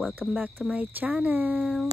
welcome back to my channel.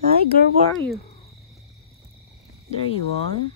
Hi girl, where are you? There you are.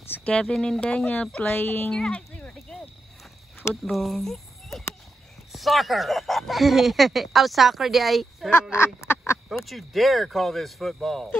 It's Kevin and Daniel playing really football. Soccer! oh, soccer di ay. Penalty. Don't you dare call this football.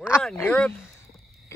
We're not in Europe.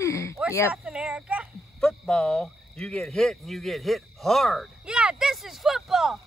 Hmm. Or Yep. South America. Football, you get hit and you get hit hard. Yeah, this is football.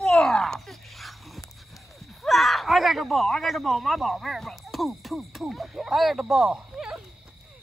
Wah! I got the ball. I got the ball. My ball. My ball. Pooh, pooh, pooh. I got the ball.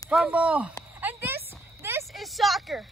Fun ball. And this, this is soccer.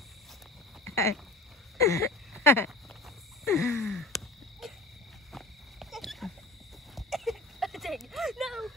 no.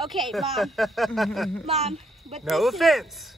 Okay, mom. Mm-hmm. mom. But No this is, offense.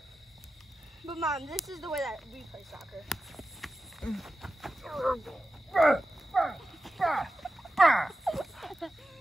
but mom, this is the way that we play soccer.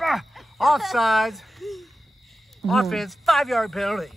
Offsides. Offense, five yard penalty.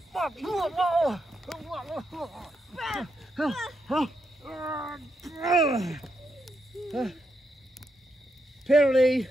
Penalty.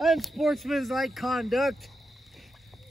Unsportsmanlike conduct.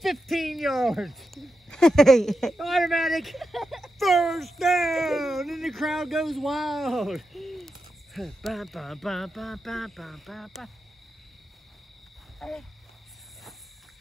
15 yards. Automatic. First down. And the crowd goes wild. Ba, ba, ba, ba, ba, ba, ba, ba.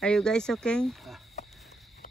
Are you guys okay?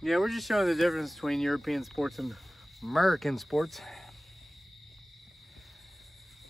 Yeah, we're just showing the difference between European sports and American sports.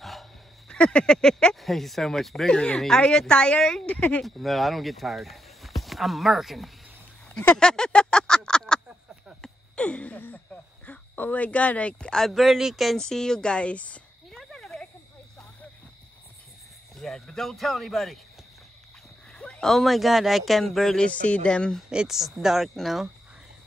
He's so much bigger than he Are you tired? No, I don't get tired. I'm American. oh my god, I, I barely can see you guys. You know that American plays soccer? Yeah, but don't tell anybody. Oh my god, I can barely see them. It's dark now.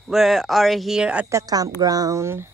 We are here at the campground.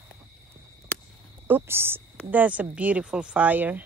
Oops, that's a beautiful fire.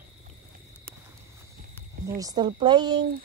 They're still playing.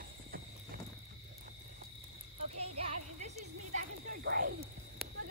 Okay, Dad, this is me back in third grade. Look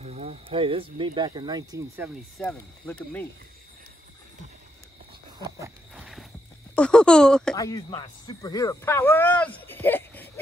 at me. Hey, this is me back in 1977. Look at me. Ooh, I use my superhero powers.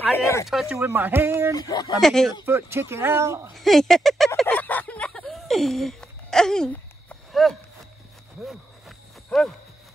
I never touch it with my hand. I make your foot kick it out.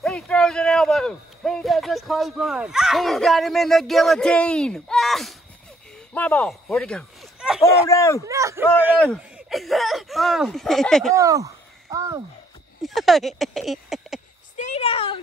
He throws an elbow. He does a clothesline. He's got him in the guillotine. My ball. Where'd it go? Oh no! Oh no! Oh! Oh! Oh! Stay down.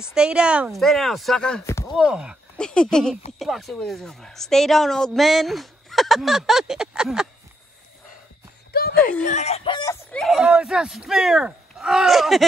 Stay down. Stay down, sucker. Oh! Box it with his elbow. Stay down, old man. Go back to for the spear. Oh, it's a spear. Oh!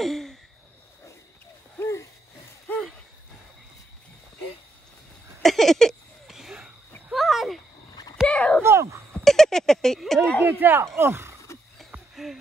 One, two. No! He gets out. Oh!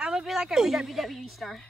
I'm gonna be like a WWE star.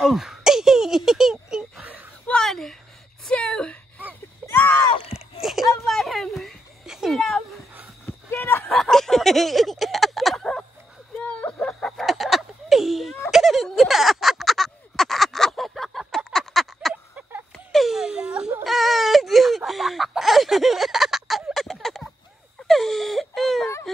Oh! One, two. Ah! Up by him. Get up. Get up.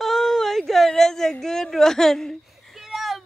oh my god, that's a good one. Get up.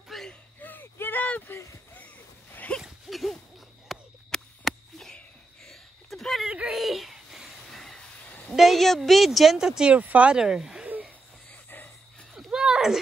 Get up. the pedigree. Then you be gentle to your father. One,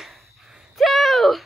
two.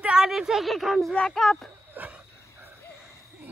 the Undertaker comes back up.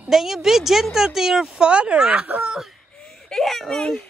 Then you be gentle to your father. He hit me.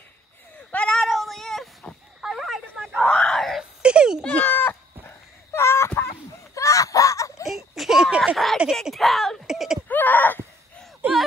But not only if I ride him like a kicked down. I.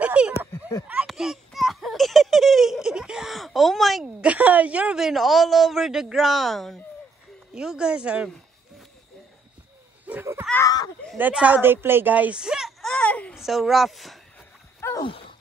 I. I kicked down. You've been all over the ground. You guys are. That's how they play, guys. So rough.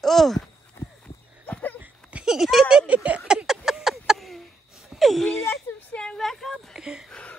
Oh. We let him stand back up.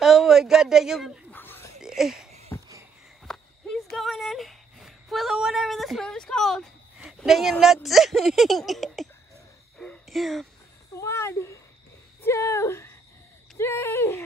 Oh my God! That you. He's going in for the whatever this move is called. Then you're not. One, two, three.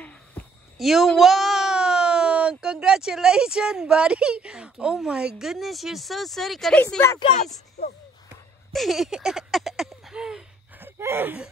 you won! Congratulations, buddy. Oh my goodness, you're so sorry. Can I He's see your back up. face?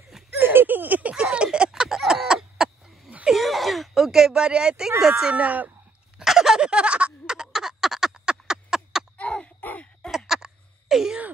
okay, buddy, I think that's enough.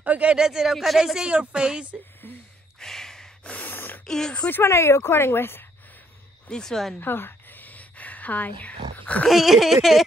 okay, that's enough. Can I see your face? It's Which one are you recording with? this one. Oh, hi.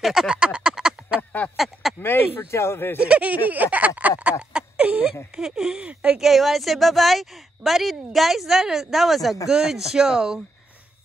Made for television. okay, want to say bye bye, buddy, guys? That that was a good show.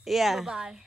Yeah. Bye.